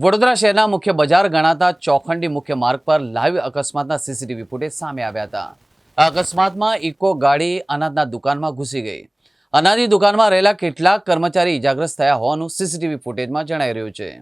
વડોદરા શહેરના મુખ્ય બજાર ગણાતા ચોખંડી મુખ્ય માર્ગ પર લાઈવ અકસ્માતના સીસીટીવી ફૂટેજ સામે આવ્યા હતા. આ અકસ્માતમાં ઇકો ગાડી અનાજના દુકાનમાં ઘૂસી ગઈ. અનાજની દુકાનમાં રહેલા કેટલાક કર્મચારી ઇજાગ્રસ્ત થયા હોવાનું સીસીટીવી ફૂટેજમાં જણાઈ રહ્યું છે.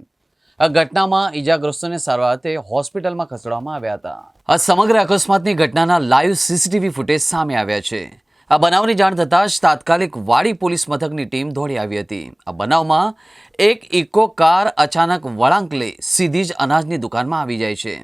આ ઘટનામાં ઇજાગ્રસ્તોને સારવાર અર્થે હોસ્પિટલમાં ખસેડવામાં આવ્યા હતા. આ સમગ્ર અકસ્માતની ઘટનાના લાઈવ સીસીટીવી ફૂટેજ સામે આવ્યા છે. આ બનાવની જાણ થતાં જ તાત્કાલિક વાડી પોલીસ મથકની ટીમ દોડી આવી હતી. આ બનાવમાં એક ઇકો કાર અચાનક વળાંક લઈ સીધી જ અનાજની દુકાનમાં આવી જાય છે,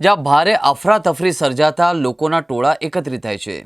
જ્યાં ભારે અફરાતફરી સર્જાતા લોકોના ટોળા એકત્રિત થાય છે.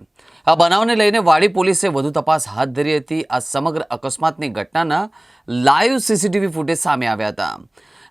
આ બનાવને લઈને વાડી પોલીસે વધુ તપાસ હાથ ધરી હતી. આ સમગ્ર અકસ્માતની ઘટનાના લાઈવ સીસીટીવી ફૂટેજ સામે આવ્યા હતા.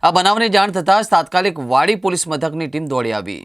આ બનાવની જાણ થતાં જ તાત્કાલિક વાડી પોલીસ મથકની ટીમ દોડી આવી.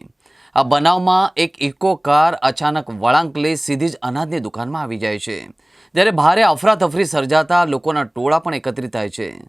આ બનાવમાં એક ઇકો કાર અચાનક વળાંક લઈ સીધી જ અનાજની દુકાનમાં આવી જાય છે. જ્યારે ભારે અફરાતફરી સર્જાતા લોકોના ટોળા પણ એકત્રિત થાય છે.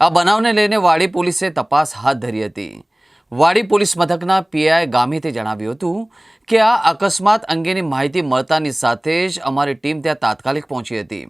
આ બનાવને લઈને વાડી પોલીસે તપાસ હાથ ધરી હતી. વાડી પોલીસ મથકના પીઆઈ ગામિતે જણાવ્યું હતું કે આ અકસ્માત અંગેની માહિતી મળતાની સાથે જ અમારી ટીમ ત્યાં તાત્કાલિક પહોંચી હતી.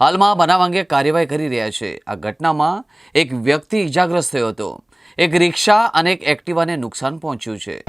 હાલમાં બનાવ અંગે કાર્યવાહી કરી રહ્યા છે. આ ઘટનામાં એક વ્યક્તિ ઇજાગ્રસ્ત થયો હતો. એક રિક્ષા અને એક એક્ટિવાને નુકસાન પહોંચ્યું છે.